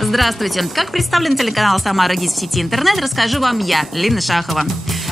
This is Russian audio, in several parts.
Здравствуйте. Как представлен телеканал «Самара ГИС» в сети интернет, расскажу вам я, Лина Шахова.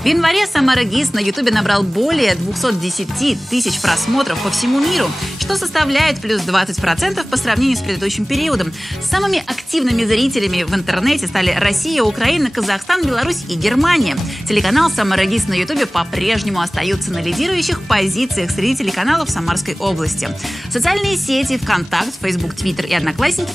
В январе «Самара ГИС» на Ютубе набрал более 210 тысяч просмотров по всему миру, что составляет плюс 20% по сравнению с предыдущим периодом. Самыми активными зрителями в интернете стали Россия, Украина, Казахстан, Беларусь и Германия. Телеканал «Самара ГИС» на Ютубе по-прежнему остается на лидирующих позициях среди телеканалов Самарской области. Социальные сети ВКонтакт, Фейсбук, Твиттер и Одноклассники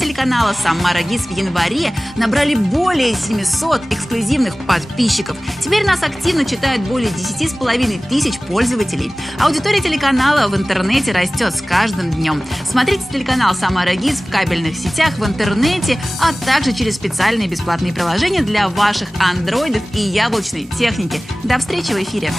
телеканала «Самара ГИС» в январе набрали более 700 эксклюзивных подписчиков. Теперь нас активно читают более 10,5 тысяч пользователей. Аудитория телеканала в интернете растет с каждым днем. Смотрите телеканал «Самара ГИС» в кабельных сетях, в интернете, а также через специальные бесплатные приложения для ваших андроидов и яблочной техники. До встречи в эфире!